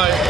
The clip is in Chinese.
by